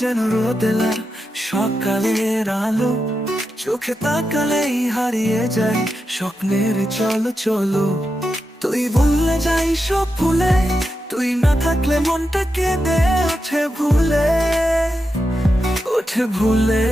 যেন রোদেলার সকালের আলো। চোখে তাকালেই হারিয়ে যায় স্বপ্নের চলো চলো। তুই ভুলে যাই সব ভুলে, তুই না থাকলে মনটা কেঁদে ওঠে ভুলে। ওঠে ভুলে।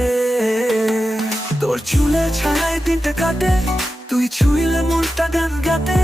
তোর চুলে ছাড়াই দিনটা কাটে, তুই ছুঁইলে মনটা গান গাতে।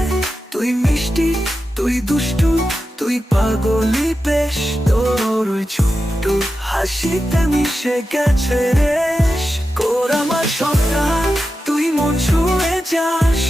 তুই মিষ্টি, তুই দুষ্টু, তুই পাগলি বেশ তোর। ওই ছোট্ট হাসিতে মিশে গেছে রেশ কোর আমার সন্তান, তুই মন ছুঁয়ে যাস।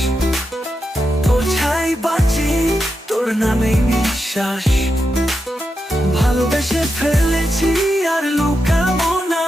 তোর ছাই বাঁচি, তোর নামে নিঃশ্বাস। ভালোবেসে ফেলেছি আর লুকাবো না।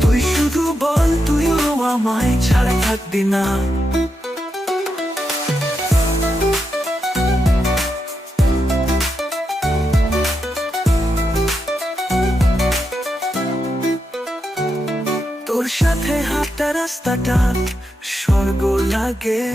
তুই শুধু বল, তুইও আমায় ছাড়া থাকবি না। সাথে হাঁটা রাস্তাটা স্বর্গ লাগে।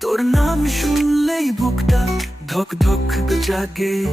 তোর নাম শুনলেই বুকটা ধক ধক জাগে।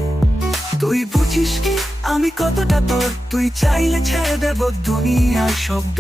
তুই বুঝিস কি আমি কতটা তোর? তুই চাইলে ছেড়ে দেব দুনিয়ার শব্দ।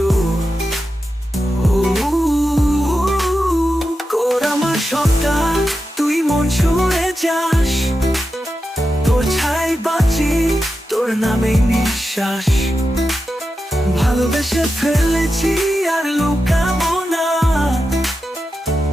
কর আমার সবটা, তুই মন ছুঁয়ে যাস। তোর ছাই বাঁচি, তোর নামে নিঃশ্বাস। ভালোবেসে ফেলেছি আর লুকাবো না।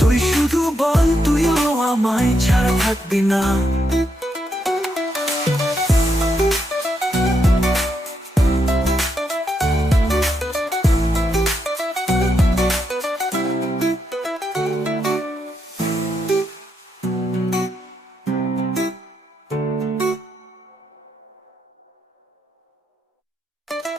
তুই শুধু বল তুইও আমায় ছাড়া থাকবি না।